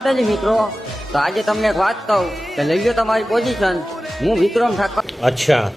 મિત્રો, તો આજે તમને એક વાત કહું કે લઈ લો તમારી પોઝિશન હું વિક્રમ ઠાકોર. અચ્છા.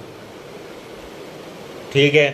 ઠીક હે.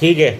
ઠીક હે.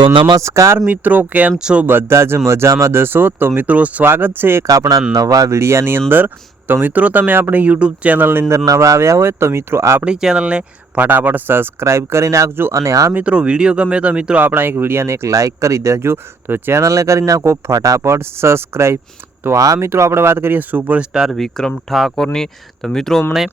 તો નમસ્કાર મિત્રો, કેમ છો? બધા જ મજામાં દસો? તો મિત્રો, સ્વાગત છે એક આપણા નવા વિડીયાની અંદર. તો મિત્રો, તમે આપણી યુટ્યુબ ચેનલની અંદર નવા આવ્યા હોય, તો મિત્રો, આપણી ચેનલને ફટાફટ સબસ્ક્રાઇબ કરી નાખજો. અને આ મિત્રો, વીડિયો ગમે તો મિત્રો, આપણા એક વિડીયાને એક લાઇક કરી દેજો. તો ચેનલને કરી નાખો, ફટાફટ સબસ્ક્રાઇબ તો આ મિત્રો, આપણે વાત કરીએ સુપરસ્ટાર વિક્રમ ઠાકોરની. તો મિત્રો હમણે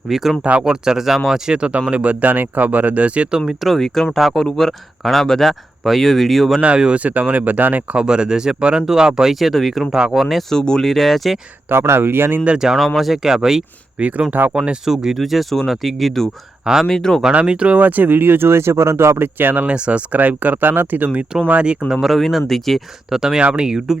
વિક્રમ ઠાકોર ચર્ચામાં છે તો તમને બધાને ખબર જ હશે. તો મિત્રો, વિક્રમ ઠાકોર ઉપર ઘણા બધા ભાઈઓ વીડિયો બનાવ્યો હશે, તમને બધાને ખબર જ હશે. પરંતુ આ ભાઈ છે તો વિક્રમ ઠાકોરને શું બોલી રહ્યા છે? તો આપણા વિડીયાની અંદર જાણવા મળશે કે આ ભાઈ વિક્રમ ઠાકોરને શું કીધું છે, શું નથી કીધું. હા મિત્રો, ઘણા મિત્રો એવા છે, વીડિયો જોવે છે, પરંતુ આપણી ચેનલને સબસ્ક્રાઇબ કરતા નથી. તો મિત્રો, મારી એક નમ્ર વિનંતી છે, તો તમે આપણી યુટ્યુબ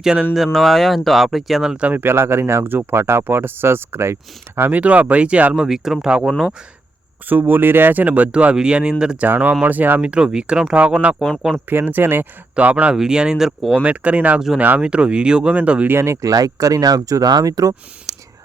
ચેનલની અંદર નવા આવ્યા હોય તો આપણી ચેનલ તમે પહેલાં કરી નાખજો ફટાફટ સબસ્ક્રાઇબ. હા મિત્રો, આ ભાઈ છે, હાલમાં વિક્રમ ઠાકોરનો શું બોલી રહ્યા છે ને બધું આ વિડીયાની અંદર જાણવા મળશે. આ મિત્રો, વિક્રમ ઠાકોરના કોણ કોણ ફેન છે ને, તો આપણા વિડીયાની અંદર કોમેન્ટ કરી નાખજો ને. આ મિત્રો, વીડિયો ગમે તો વિડીયાને એક લાઇક કરી નાખજો. તો આ મિત્રો,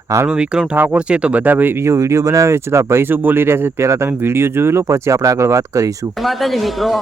હાલમાં વિક્રમ ઠાકોર છે તો બધા વીડિયો વીડિયો બનાવે છે. તો આ ભાઈ શું બોલી રહ્યા છે પહેલાં તમે વીડિયો જોઈ લો, પછી આપણે આગળ વાત કરીશું. માતાજી મિત્રો,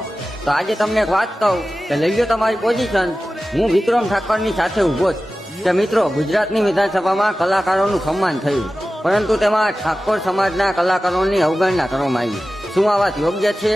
તો આજે તમને વાત કહું કે લઈ લો તમારી પોઝિશન હું વિક્રમ ઠાકોરની સાથે ઊભો છું. કે મિત્રો, ગુજરાતની વિધાનસભામાં કલાકારોનું સન્માન થયું. પરંતુ તેમાં ઠાકોર સમાજના કલાકારોની અવગણના કરવામાં આવી. શું આ વાત યોગ્ય છે?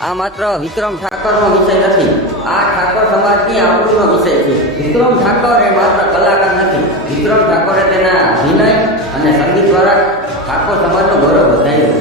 આ માત્ર વિક્રમ ઠાકોરનો વિષય નથી. આ ઠાકોર સમાજની આવૃત્તિનો વિષય છે. વિક્રમ ઠાકોર એ માત્ર કલાકાર નથી. વિક્રમ ઠાકોરે તેના વિનય અને સંગીત દ્વારા ઠાકોર સમાજનું ગૌરવ વધાર્યું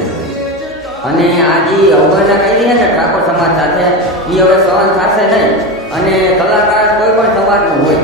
અને આ જે અવગણના કરી ને ઠાકોર સમાજ સાથે. એ હવે સહન થશે નહીં. અને કલાકાર કોઈ પણ સમાજનો હોય,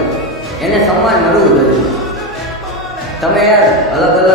એને સન્માન મળવું જોઈએ. તમે અલગ અલગ